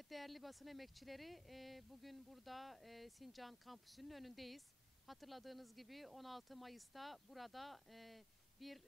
Evet değerli basın emekçileri e, bugün burada e, Sincan kampüsünün önündeyiz. Hatırladığınız gibi 16 Mayıs'ta burada e, bir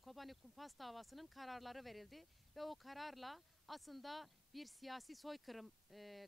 Kobani Kumpas davasının kararları verildi ve o kararla aslında bir siyasi soykırım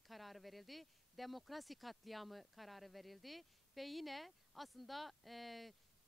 kararı verildi. Demokrasi katliamı kararı verildi ve yine aslında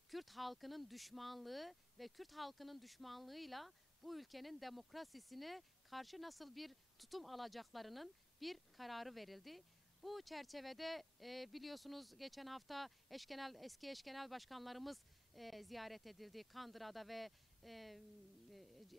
Kürt halkının düşmanlığı ve Kürt halkının düşmanlığıyla bu ülkenin demokrasisine karşı nasıl bir tutum alacaklarının bir kararı verildi. Bu çerçevede e, biliyorsunuz geçen hafta eşkenel eski eşkenel başkanlarımız e, ziyaret edildi Kandıra'da ve e,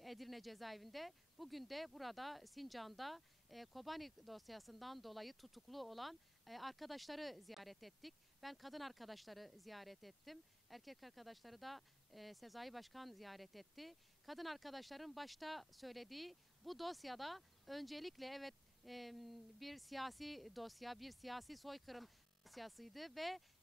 Edirne cezaevinde. Bugün de burada Sincan'da e, Kobani dosyasından dolayı tutuklu olan e, arkadaşları ziyaret ettik. Ben kadın arkadaşları ziyaret ettim. Erkek arkadaşları da e, Sezai Başkan ziyaret etti. Kadın arkadaşların başta söylediği bu dosyada öncelikle evet e, bir siyasi dosya, bir siyasi soykırım dosyasıydı ve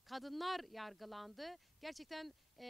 kadınlar yargılandı. Gerçekten e,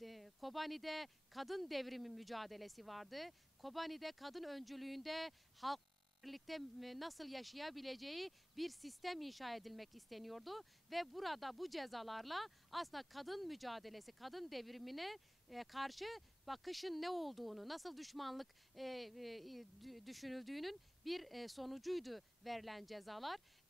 de- Kobani'de kadın devrimi mücadelesi vardı. Kobani'de kadın öncülüğünde halk birlikte nasıl yaşayabileceği bir sistem inşa edilmek isteniyordu ve burada bu cezalarla aslında kadın mücadelesi, kadın devrimine e, karşı bakışın ne olduğunu, nasıl düşmanlık e, e, dü- düşünüldüğünün bir sonucuydu verilen cezalar.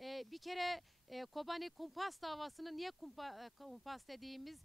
Bir kere Kobani Kumpas davasını niye kumpa, kumpas dediğimiz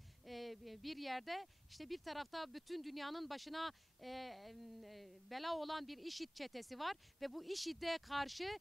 bir yerde işte bir tarafta bütün dünyanın başına e, e, bela olan bir IŞİD çetesi var ve bu IŞİD'e karşı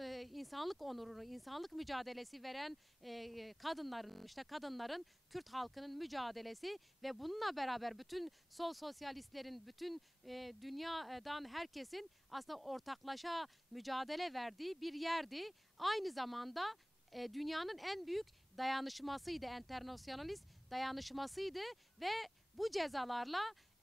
e, insanlık onurunu, insanlık mücadelesi veren e, e, kadınların işte kadınların Kürt halkının mücadelesi ve bununla beraber bütün sol sosyalistlerin bütün e, dünyadan herkesin aslında ortaklaşa mücadele verdiği bir yerdi. Aynı zamanda e, dünyanın en büyük dayanışmasıydı, internasyonalist dayanışmasıydı ve bu cezalarla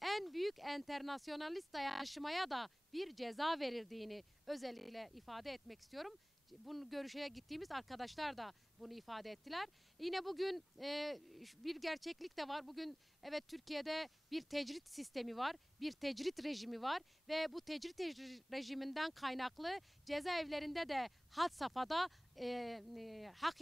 en büyük internasyonalist dayanışmaya da bir ceza verildiğini özellikle ifade etmek istiyorum. Bunu görüşe gittiğimiz arkadaşlar da bunu ifade ettiler. Yine bugün e, bir gerçeklik de var. Bugün evet Türkiye'de bir tecrit sistemi var, bir tecrit rejimi var ve bu tecrit rej- rejiminden kaynaklı cezaevlerinde de had safhada e, e, hak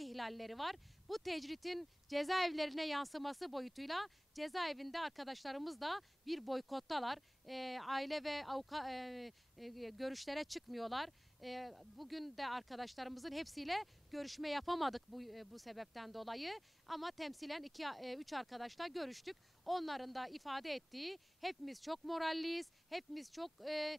ihlalleri var. Bu tecritin cezaevlerine yansıması boyutuyla cezaevinde arkadaşlarımız da bir boykottalar. E, aile ve avuka, e, e, görüşlere çıkmıyorlar. E, bugün de arkadaşlarımızın hepsiyle görüşme yapamadık bu e, bu sebepten dolayı. Ama temsilen iki e, üç arkadaşla görüştük. Onların da ifade ettiği hepimiz çok moralliyiz. Hepimiz çok e,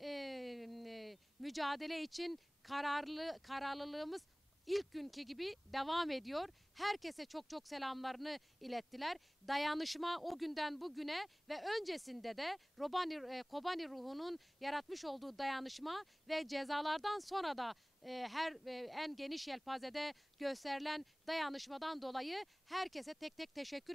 e, mücadele için kararlı kararlılığımız ilk günkü gibi devam ediyor. Herkese çok çok selamlarını ilettiler. Dayanışma o günden bugüne ve öncesinde de Robani, e, Kobani ruhunun yaratmış olduğu dayanışma ve cezalardan sonra da e, her e, en geniş yelpazede gösterilen dayanışmadan dolayı herkese tek tek teşekkür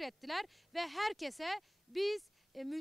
ettiler ve herkese biz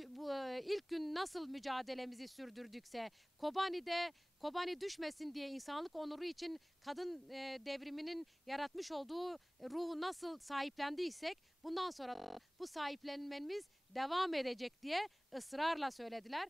bu, e, ilk gün nasıl mücadelemizi sürdürdükse Kobani'de Kobani düşmesin diye insanlık onuru için kadın e, devriminin yaratmış olduğu ruhu nasıl sahiplendiysek bundan sonra bu sahiplenmemiz devam edecek diye ısrarla söylediler.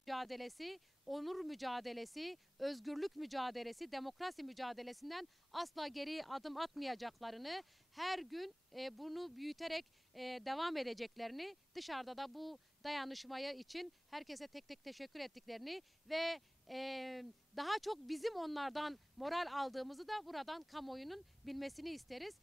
Mücadelesi, onur mücadelesi, özgürlük mücadelesi, demokrasi mücadelesinden asla geri adım atmayacaklarını, her gün e, bunu büyüterek e, devam edeceklerini, dışarıda da bu dayanışmaya için herkese tek tek teşekkür ettiklerini ve e, daha çok bizim onlardan moral aldığımızı da buradan kamuoyunun bilmesini isteriz.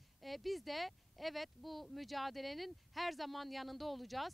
Biz de evet bu mücadelenin her zaman yanında olacağız.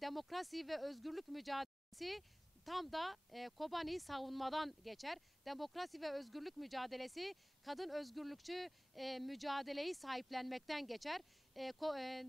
Demokrasi ve özgürlük mücadelesi tam da e, Kobani savunmadan geçer. Demokrasi ve özgürlük mücadelesi kadın özgürlükçü e, mücadeleyi sahiplenmekten geçer. E, e,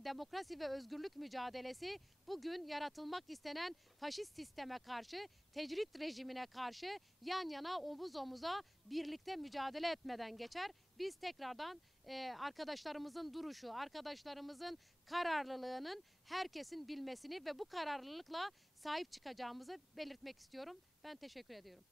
demokrasi ve özgürlük mücadelesi bugün yaratılmak istenen faşist sisteme karşı, tecrit rejimine karşı yan yana omuz omuza birlikte mücadele etmeden geçer. Biz tekrardan e, arkadaşlarımızın duruşu, arkadaşlarımızın kararlılığının herkesin bilmesini ve bu kararlılıkla sahip çıkacağımızı belirtmek istiyorum. Ben teşekkür ediyorum.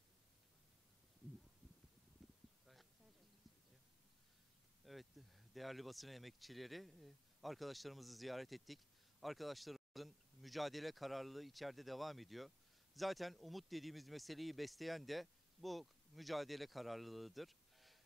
Evet değerli basın emekçileri e, arkadaşlarımızı ziyaret ettik. Arkadaşlarımızın mücadele kararlılığı içeride devam ediyor. Zaten umut dediğimiz meseleyi besleyen de bu mücadele kararlılığıdır.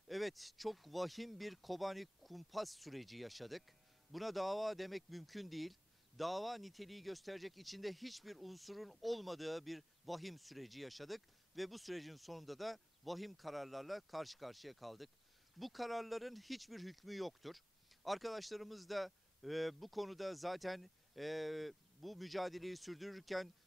Evet çok vahim bir Kobani kumpas süreci yaşadık. Buna dava demek mümkün değil. Dava niteliği gösterecek içinde hiçbir unsurun olmadığı bir vahim süreci yaşadık. Ve bu sürecin sonunda da vahim kararlarla karşı karşıya kaldık. Bu kararların hiçbir hükmü yoktur. Arkadaşlarımız da e, bu konuda zaten e, bu mücadeleyi sürdürürken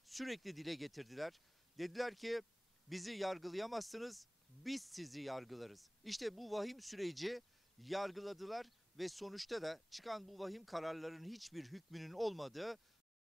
sürekli dile getirdiler. Dediler ki bizi yargılayamazsınız, biz sizi yargılarız. İşte bu vahim süreci yargıladılar ve sonuçta da çıkan bu vahim kararların hiçbir hükmünün olmadığı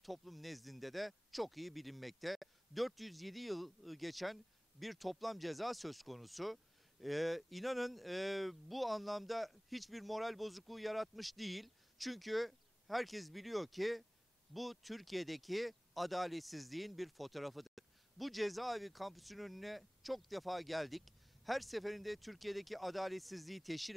toplum nezdinde de çok iyi bilinmekte. 407 yıl geçen bir toplam ceza söz konusu. Ee, inanın e, bu anlamda hiçbir moral bozukluğu yaratmış değil. Çünkü herkes biliyor ki bu Türkiye'deki adaletsizliğin bir fotoğrafıdır. Bu cezaevi kampüsünün önüne çok defa geldik. Her seferinde Türkiye'deki adaletsizliği teşhir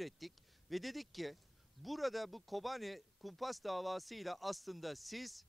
ettik ve dedik ki burada bu Kobani kumpas davasıyla aslında siz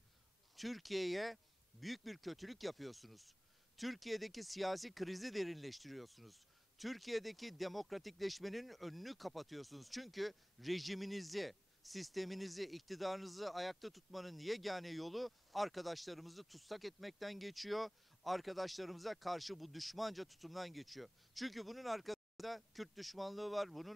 Türkiye'ye büyük bir kötülük yapıyorsunuz. Türkiye'deki siyasi krizi derinleştiriyorsunuz. Türkiye'deki demokratikleşmenin önünü kapatıyorsunuz. Çünkü rejiminizi, sisteminizi, iktidarınızı ayakta tutmanın yegane yolu arkadaşlarımızı tutsak etmekten geçiyor. Arkadaşlarımıza karşı bu düşmanca tutumdan geçiyor. Çünkü bunun arkasında Kürt düşmanlığı var, bunun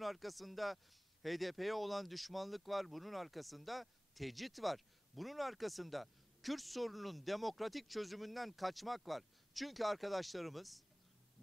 arkasında HDP'ye olan düşmanlık var, bunun arkasında tecrit var. Bunun arkasında Kürt sorununun demokratik çözümünden kaçmak var. Çünkü arkadaşlarımız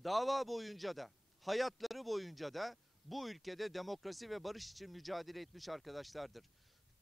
dava boyunca da hayatları boyunca da bu ülkede demokrasi ve barış için mücadele etmiş arkadaşlardır.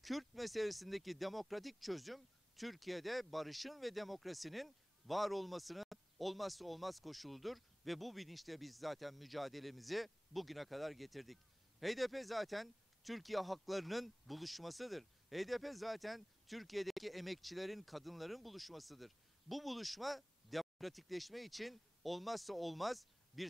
Kürt meselesindeki demokratik çözüm Türkiye'de barışın ve demokrasinin var olmasının olmazsa olmaz koşuludur ve bu bilinçle biz zaten mücadelemizi bugüne kadar getirdik. HDP zaten Türkiye haklarının buluşmasıdır. HDP zaten Türkiye'deki emekçilerin, kadınların buluşmasıdır. Bu buluşma demokratikleşme için olmazsa olmaz bir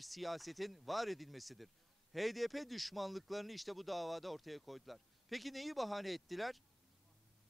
siyasetin var edilmesidir. HDP düşmanlıklarını işte bu davada ortaya koydular. Peki neyi bahane ettiler?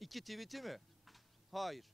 İki tweet'i mi? Hayır.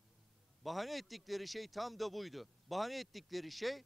Bahane ettikleri şey tam da buydu. Bahane ettikleri şey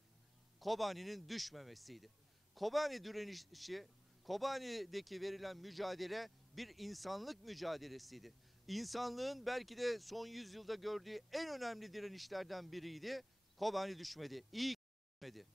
Kobani'nin düşmemesiydi. Kobani direnişi, Kobani'deki verilen mücadele bir insanlık mücadelesiydi. İnsanlığın belki de son yüzyılda gördüğü en önemli direnişlerden biriydi. Kobani düşmedi. İyi düşmedi.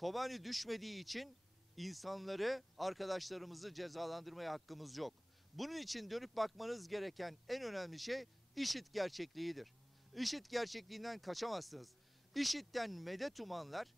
Kobani düşmediği için insanları, arkadaşlarımızı cezalandırmaya hakkımız yok. Bunun için dönüp bakmanız gereken en önemli şey işit gerçekliğidir. İşit gerçekliğinden kaçamazsınız. İşitten medet umanlar,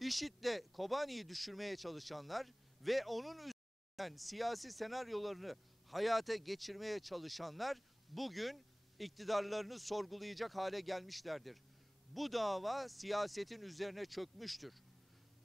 IŞİD'le Kobani'yi düşürmeye çalışanlar ve onun üzerinden siyasi senaryolarını hayata geçirmeye çalışanlar bugün iktidarlarını sorgulayacak hale gelmişlerdir. Bu dava siyasetin üzerine çökmüştür.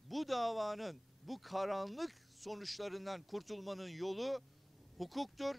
Bu davanın bu karanlık sonuçlarından kurtulmanın yolu hukuktur.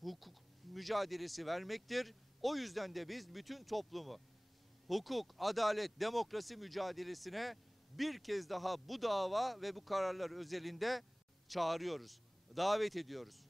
Hukuk mücadelesi vermektir. O yüzden de biz bütün toplumu hukuk, adalet, demokrasi mücadelesine bir kez daha bu dava ve bu kararlar özelinde çağırıyoruz. Davet ediyoruz.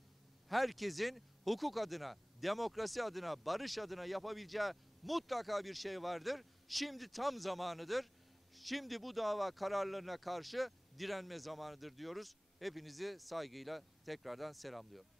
Herkesin hukuk adına, demokrasi adına, barış adına yapabileceği mutlaka bir şey vardır. Şimdi tam zamanıdır. Şimdi bu dava kararlarına karşı direnme zamanıdır diyoruz. Hepinizi saygıyla tekrardan selamlıyorum.